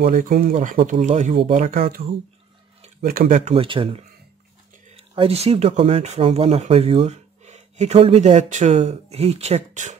alaikum wa rahmatullahi wa barakatuhu. Welcome back to my channel. I received a comment from one of my viewer. He told me that uh, he checked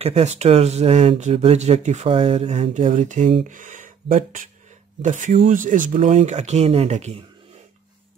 capacitors and bridge rectifier and everything but the fuse is blowing again and again.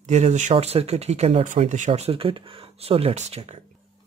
There is a short circuit. He cannot find the short circuit so let's check it.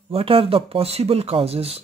What are the possible causes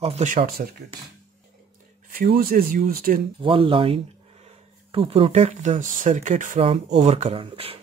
of the short circuit Fuse is used in one line to protect the circuit from overcurrent.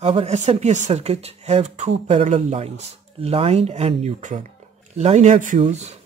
Our SMPS circuit have two parallel lines, line and neutral. Line have fuse,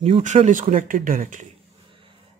neutral is connected directly.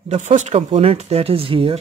The first component that is here,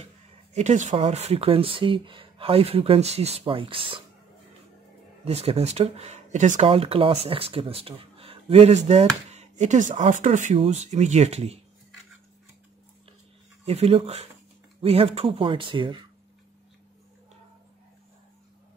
it is for frequency, high frequency spikes. This capacitor, it is called class X capacitor. Where is that? It is after fuse immediately if we look we have two points here.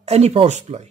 Any power supply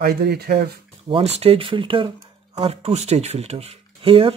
either it have one stage filter or two stage filter here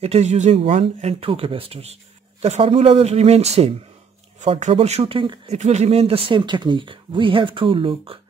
it is using one and two capacitors. The formula will remain same. For troubleshooting it will remain the same technique. We have to look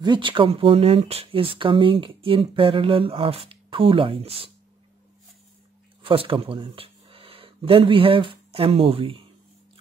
which component is coming in parallel of two lines. First component. Then we have MOV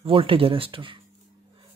voltage arrestor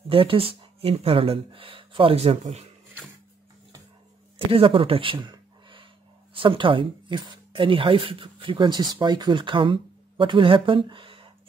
that is in parallel. For example it is a protection. Sometime if any high frequency spike will come what will happen?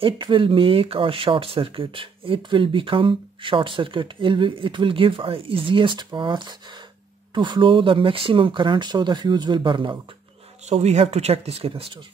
It will make a short circuit. It will become short circuit. It will, it will give a easiest path to flow the maximum current so the fuse will burn out. So we have to check this capacitor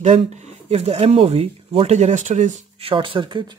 then if the MOV voltage arrestor is short circuit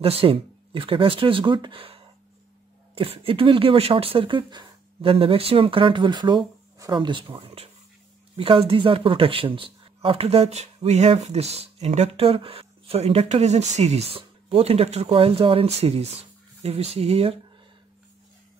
the same. If capacitor is good if it will give a short circuit then the maximum current will flow from this point. Because these are protections. After that we have this inductor. So inductor is in series. Both inductor coils are in series. If we see here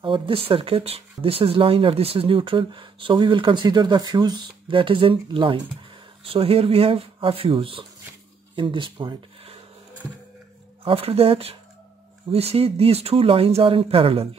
our this circuit this is line or this is neutral. So we will consider the fuse that is in line so here we have a fuse in this point. After that we see these two lines are in parallel.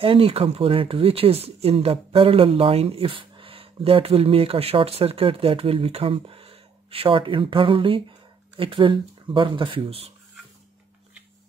Any component which is in the parallel line if that will make a short circuit that will become short internally it will burn the fuse.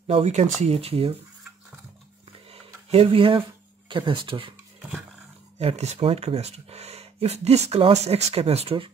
Now we can see it here. Here we have capacitor. At this point capacitor if this class X capacitor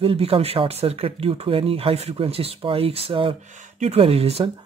will become short circuit due to any high frequency spikes or due to any reason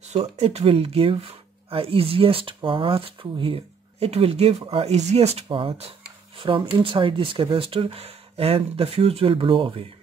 so it will give a easiest path to here. It will give a easiest path from inside this capacitor and the fuse will blow away.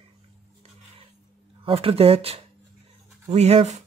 After that we have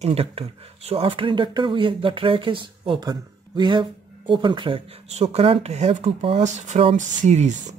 inductor. So after inductor we have, the track is open. We have open track. So current have to pass from series.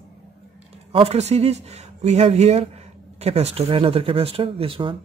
After series we have here capacitor another capacitor this one.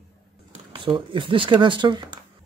So if this capacitor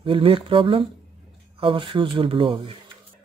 will make problem our fuse will blow away.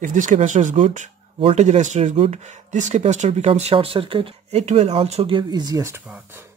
If this capacitor is good voltage arrestor is good this capacitor becomes short circuit it will also give easiest path.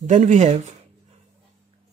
Then we have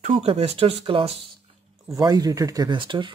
two capacitors class Y rated capacitor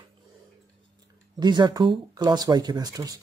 these are two class Y capacitors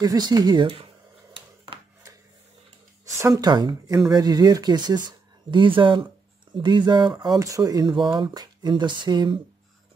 if you see here sometime in very rare cases these are these are also involved in the same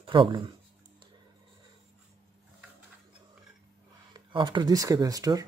problem. After this capacitor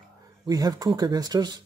we have two capacitors.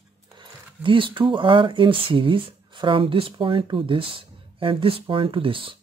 These two are in series from this point to this and this point to this.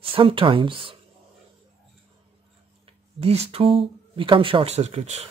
Sometimes these two become short circuits.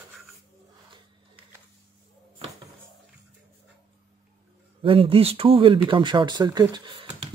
When these two will become short circuit,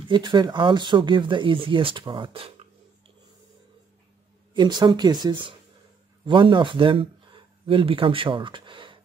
it will also give the easiest path. In some cases, one of them will become short.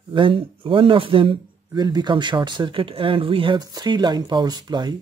When one of them will become short circuit and we have three line power supply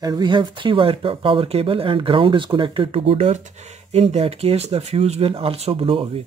and we have three wire power cable and ground is connected to good earth in that case the fuse will also blow away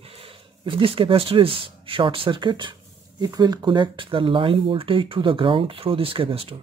if this capacitor is short circuit it will connect the line voltage to the ground through this capacitor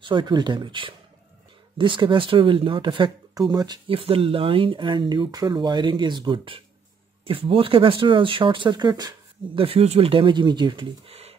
so it will damage. This capacitor will not affect too much if the line and neutral wiring is good. If both capacitors are short circuit, the fuse will damage immediately.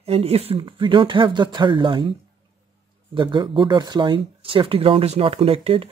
And if we don't have the third line, the good earth line, safety ground is not connected,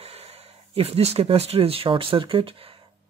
if this capacitor is short circuit,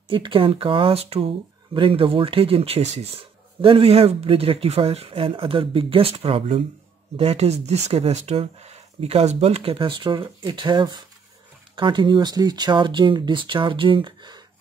it can cause to bring the voltage in chassis. Then we have bridge rectifier and other biggest problem that is this capacitor because bulk capacitor it have continuously charging discharging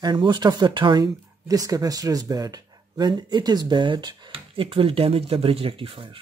and most of the time this capacitor is bad when it is bad it will damage the bridge rectifier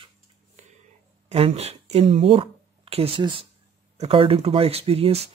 and in more cases according to my experience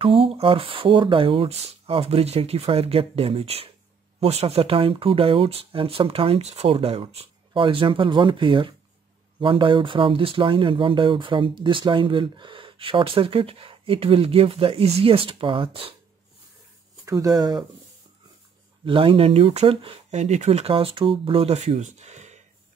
two or four diodes of bridge rectifier get damaged. Most of the time two diodes and sometimes four diodes. For example one pair one diode from this line and one diode from this line will short circuit. It will give the easiest path to the line and neutral and it will cause to blow the fuse.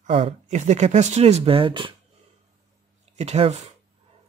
Or if the capacitor is bad it have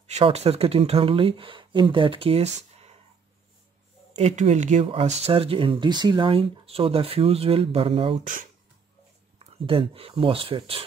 short circuit internally. In that case it will give a surge in DC line so the fuse will burn out then MOSFET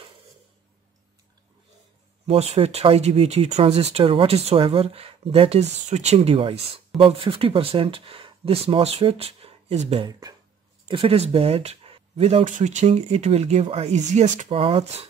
MOSFET, IGBT, transistor, whatsoever, that is switching device. About 50% this MOSFET is bad. If it is bad, without switching, it will give a easiest path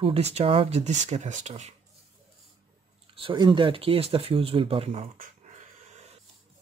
to discharge this capacitor. So in that case, the fuse will burn out.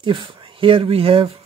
If here we have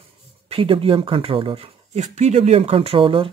PWM controller. If PWM controller,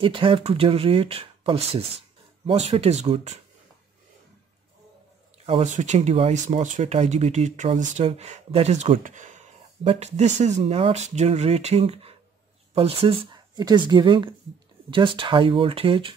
it have to generate pulses. MOSFET is good. Our switching device MOSFET IGBT transistor that is good. But this is not generating pulses. It is giving just high voltage.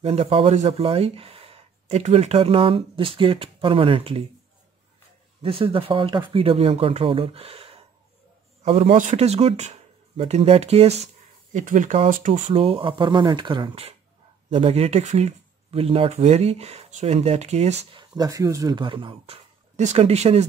When the power is applied it will turn on this gate permanently. This is the fault of PWM controller our MOSFET is good but in that case it will cause to flow a permanent current. The magnetic field will not vary so in that case the fuse will burn out. This condition is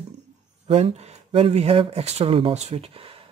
when when we have external MOSFET.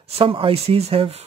Some ICs have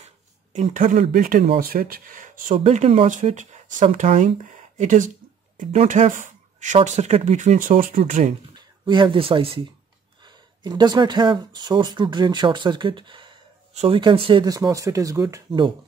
internal built-in MOSFET. So built-in MOSFET sometime it is it don't have short circuit between source to drain. We have this IC it does not have source to drain short circuit so we can say this MOSFET is good? No.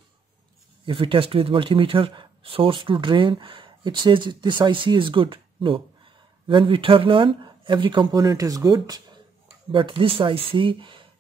If we test with multimeter source to drain it says this IC is good? No. When we turn on every component is good but this IC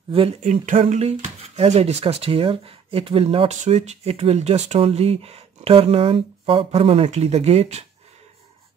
will internally as I discussed here it will not switch. It will just only turn on permanently the gate.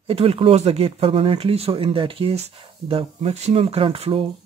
It will close the gate permanently. So in that case the maximum current flow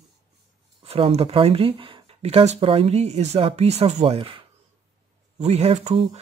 from the primary because primary is a piece of wire we have to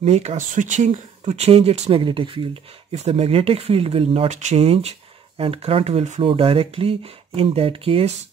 make a switching to change its magnetic field. If the magnetic field will not change and current will flow directly, in that case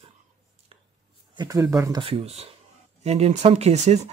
it will burn the fuse. And in some cases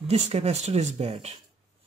this capacitor is bad.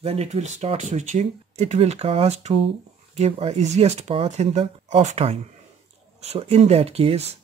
When it will start switching, it will cause to give a easiest path in the off time. So in that case,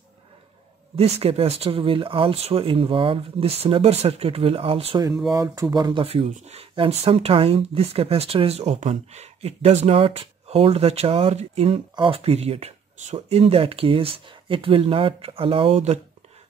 this capacitor will also involve, this snubber circuit will also involve to burn the fuse. And sometime this capacitor is open. It does not hold the charge in off period. So in that case, it will not allow the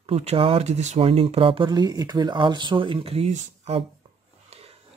to charge this winding properly. It will also increase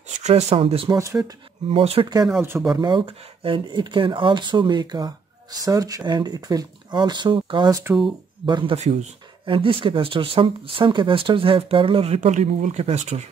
stress on this MOSFET. MOSFET can also burn out and it can also make a surge and it will also cause to burn the fuse and this capacitor some some capacitors have parallel ripple removal capacitor.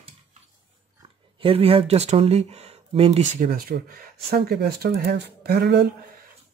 Here we have just only main DC capacitor. Some capacitor have parallel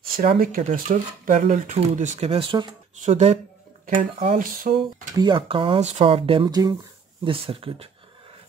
ceramic capacitor parallel to this capacitor. So that can also be a cause for damaging this circuit.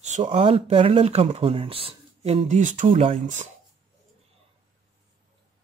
So all parallel components in these two lines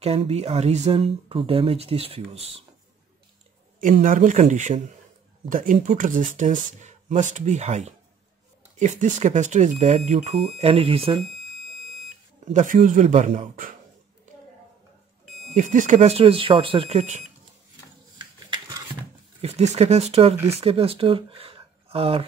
can be a reason to damage this fuse in normal condition the input resistance must be high. If this capacitor is bad due to any reason, the fuse will burn out. If this capacitor is short circuit, if this capacitor this capacitor or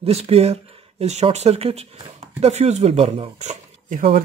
this pair is short circuit the fuse will burn out if our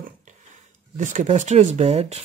this capacitor is bad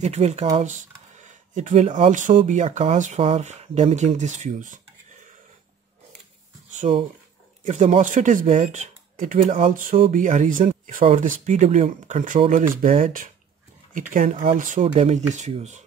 it will cause it will also be a cause for damaging this fuse so if the MOSFET is bad it will also be a reason. If our this PWM controller is bad it can also damage this fuse.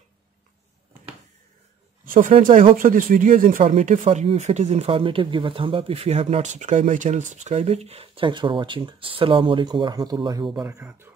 So friends i hope so this video is informative for you. If it is informative give a thumb up. If you have not subscribed my channel subscribe it. Thanks for watching. Assalamu alaikum warahmatullahi wabarakatuh